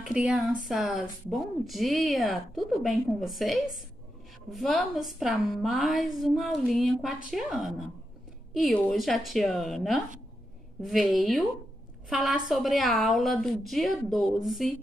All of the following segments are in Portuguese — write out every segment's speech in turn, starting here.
crianças! Bom dia! Tudo bem com vocês? Vamos para mais uma aulinha com a Tiana. E hoje a Tiana veio falar sobre a aula do dia 12,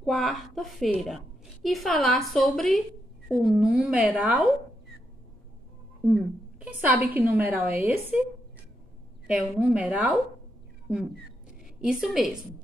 quarta-feira, e falar sobre o numeral 1. Quem sabe que numeral é esse? É o numeral 1. Isso mesmo.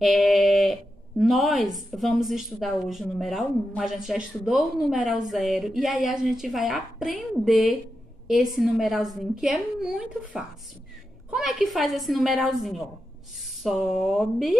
É, nós vamos estudar hoje o numeral 1, a gente já estudou o numeral 0 e aí a gente vai aprender esse numeralzinho que é muito fácil. Como é que faz esse numeralzinho? Ó, sobe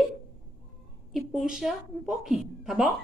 e puxa um pouquinho, tá bom?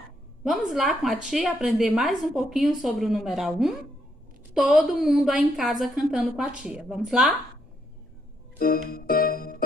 Vamos lá com a tia aprender mais um pouquinho sobre o numeral 1? Todo mundo aí em casa cantando com a tia. Vamos lá? Música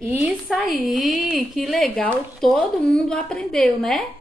Isso aí, que legal, todo mundo aprendeu, né?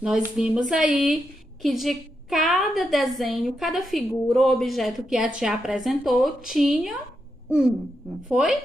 Nós vimos aí que de cada desenho, cada figura ou objeto que a tia apresentou tinha um, não foi?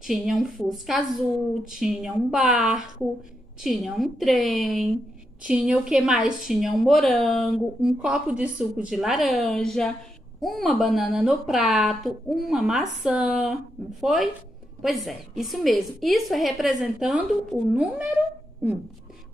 Tinha um fusca azul, tinha um barco, tinha um trem, tinha o que mais? Tinha um morango, um copo de suco de laranja, uma banana no prato, uma maçã, não foi? Pois é, isso mesmo. Isso é representando o número 1.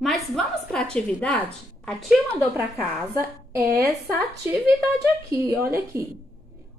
Mas vamos para a atividade? A tia mandou para casa essa atividade aqui, olha aqui.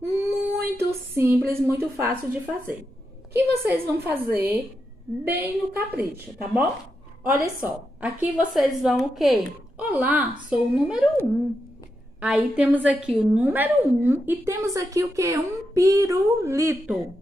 Muito simples, muito fácil de fazer. Que vocês vão fazer bem no capricho, tá bom? Olha só, aqui vocês vão o quê? Olá, sou o número 1. Aí temos aqui o número 1 e temos aqui o que? Um pirulito.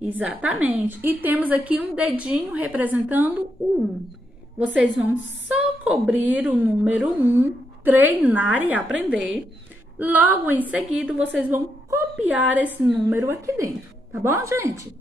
Exatamente. E temos aqui um dedinho representando o 1. Vocês vão só cobrir o número 1, treinar e aprender. Logo em seguida, vocês vão copiar esse número aqui dentro. Tá bom, gente?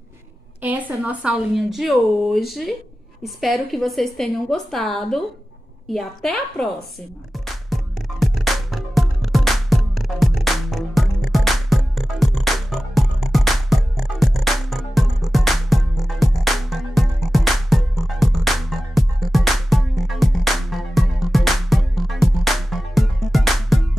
Essa é a nossa aulinha de hoje. Espero que vocês tenham gostado e até a próxima!